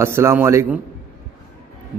अस्सलाम वालेकुम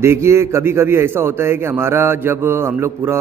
देखिए कभी कभी ऐसा होता है कि हमारा जब हम लोग पूरा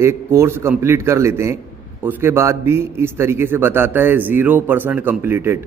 एक कोर्स कंप्लीट कर लेते हैं, उसके बाद भी इस तरीके से बताता है ज़ीरो परसेंट कम्प्लीटेड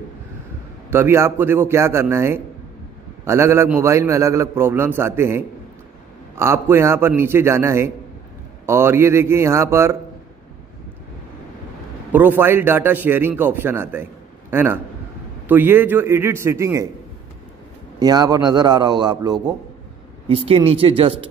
तो अभी आपको देखो क्या करना है। अलग अलग मोबाइल में अलग अलग प्रॉब्लम्स आते हैं। आपको यहाँ पर नीचे जाना है और ये देखिए, यहाँ पर प्रोफ़ाइल डाटा शेयरिंग का ऑप्शन आता है है ना? तो ये जो एडिट सेटिंग है यहाँ पर नज़र आ रहा होगा आप लोगों को। इसके नीचे जस्ट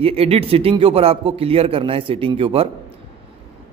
ये एडिट सेटिंग के ऊपर आपको क्लियर करना है सेटिंग के ऊपर।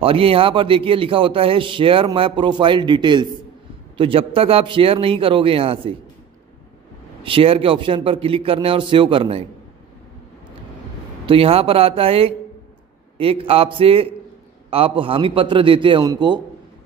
और ये यहाँ पर देखिए लिखा होता है शेयर माई प्रोफ़ाइल डिटेल्स तो जब तक आप शेयर नहीं करोगे यहाँ से शेयर के ऑप्शन पर क्लिक करना है और सेव करना है। तो यहाँ पर आता है, एक आपसे आप हामी पत्र देते हैं उनको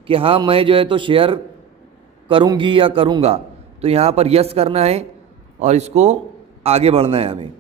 कि हाँ मैं जो है तो शेयर करूँगी या करूँगा। तो यहाँ पर यस करना है। और इसको आगे बढ़ना है हमें।